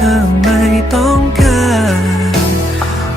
เธอไม่ต้องการ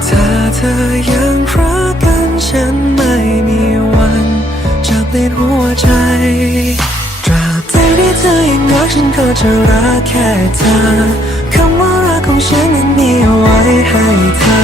ถ้าเธอยังรักกันฉันไม่มีวันจะเปลี่ยนหัวใจตราบใดที่เธอยังรักฉันก็จะรักแค่เธอคำว่ารักของฉันนั้นมีไว้ให้เธอ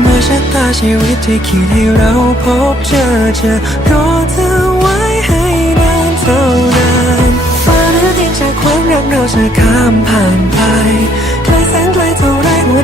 เมื่อชะตาชีวิตที่คิดให้เราพบเจอจะรอเธอไว้ให้นานเท่านานฟ้าหรือดินจากความรักเราจะขา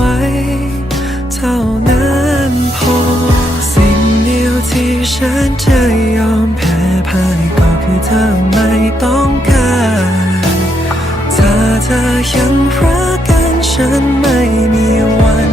้ ยังรักกันฉันไม่มีวัน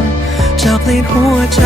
จะเปลี่ยนหัวใจ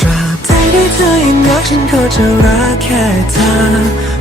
ตราบใดที่เธอยังรักฉันก็จะรักแค่เธอ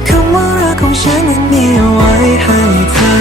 คำว่ารักของฉันนั้นมีไว้ให้เธอ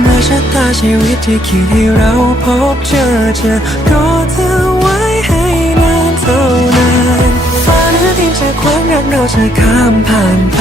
เมื่อชะตาชีวิตที่คิดให้เราพบเจอจะรอเธอไว้ให้นานเท่านานฟ้าหรือดินจากความรักเราจะข้ามผ่านไป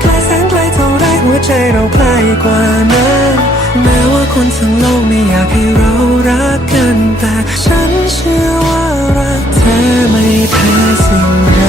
ไกลแสนไกลเท่าไรหัวใจเราใกล้กว่านั้นแคนทั้งโลกไม่อยากให้เรารักกัน แต่ฉันเชื่อว่ารักเธอไม่แพ้สิ่งใด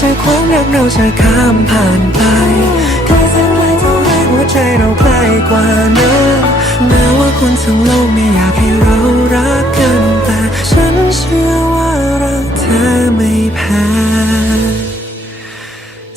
ใจความรักเราจะข้ามผ่านไป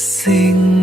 sing.